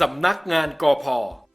สำนักงานกอพ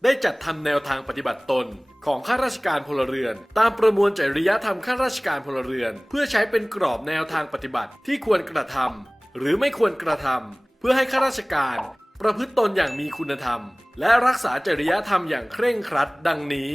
ได้จัดทำแนวทางปฏิบัติตนของข้าราชการพลเรือน ตามประมวลจริยธรรมข้าราชการพลเรือน เพื่อใช้เป็นกรอบแนวทางปฏิบัติที่ควรกระทำหรือไม่ควรกระทำเพื่อให้ข้าราชการ ประพฤติตนอย่างมีคุณธรรม และรักษาจริยธรรมอย่างเคร่งครัดดังนี้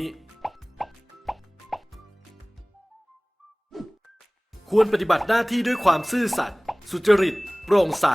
ควรปฏิบัติหน้าที่ด้วยความซื่อสัตย์สุจริต โปร่งใส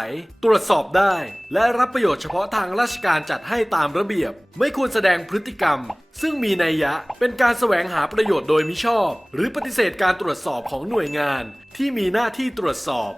ตรวจสอบได้ และรับประโยชน์เฉพาะทางราชการจัดให้ตามระเบียบ ไม่ควรแสดงพฤติกรรม ซึ่งมีนัยยะเป็นการแสวงหาประโยชน์โดยมิชอบ หรือปฏิเสธการตรวจสอบของหน่วยงาน ที่มีหน้าที่ตรวจสอบ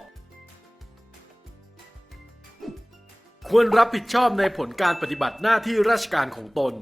ควรรับผิดชอบในผลการปฏิบัติหน้าที่ราชการของตน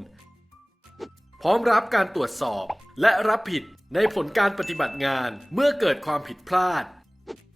พร้อมรับการตรวจสอบ และรับผิดในผลการปฏิบัติงานเมื่อเกิดความผิดพลาด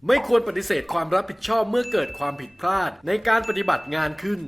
ไม่ควรปฏิเสธความรับผิดชอบเมื่อเกิดความผิดพลาดในการปฏิบัติงานขึ้น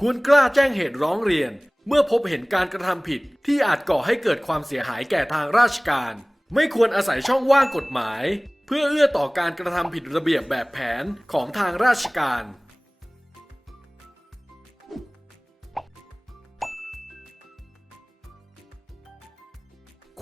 ควรกล้าแจ้งเหตุร้องเรียน เมื่อพบเห็นการกระทำผิดที่อาจก่อให้เกิดความเสียหายแก่ทางราชการ ไม่ควรอาศัยช่องว่างกฎหมาย เพื่อเอื้อต่อการกระทำผิดระเบียบแบบแผนของทางราชการ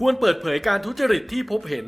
ควรเปิดเผยการทุจริตที่พบเห็น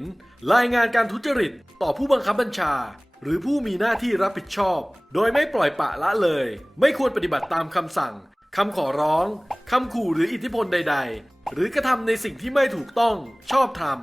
รายงานการทุจริตต่อผู้บังคับบัญชา หรือผู้มีหน้าที่รับผิดชอบ โดยไม่ปล่อยปะละเลย ไม่ควรปฏิบัติตามคำสั่งคำขอร้องคำขู่หรืออิทธิพลใด ๆ หรือกระทำในสิ่งที่ไม่ถูกต้องชอบธรรม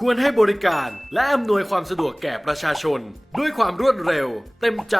ควรให้บริการและอำนวยความสะดวกแก่ประชาชน ด้วยความรวดเร็ว เต็มใจ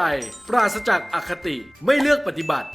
ปราศจากอคติไม่เลือกปฏิบัติ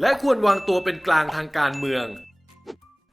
และควรวางตัวเป็นกลางทางการเมือง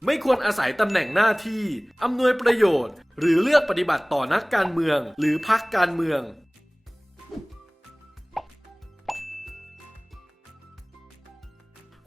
ไม่ควรอาศัยตำแหน่งหน้าที่อำนวยประโยชน์ หรือเลือกปฏิบัติต่อนักการเมือง หรือพรรคการเมือง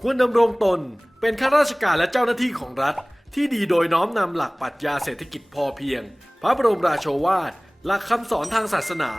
ควรดำรงตนเป็นข้าราชการและเจ้าหน้าที่ของรัฐ ที่ดีโดยน้อมนำหลักปรัชญาเศรษฐกิจพอเพียง พระบรมราโชวาท หลักคำสอนทางศาสนา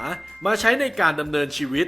มาใช้ในการดำเนินชีวิต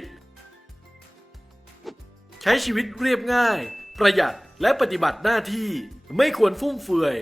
ใช้ชีวิตเรียบง่าย ประหยัดและปฏิบัติหน้าที่ไม่ควรฟุ่มเฟือย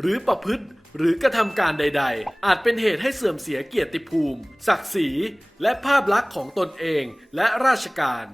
หรือประพฤติหรือกระทำการใด ๆ อาจเป็นเหตุให้เสื่อมเสียเกียรติภูมิ ศักดิ์ศรี และภาพลักษณ์ของตนเองและราชการ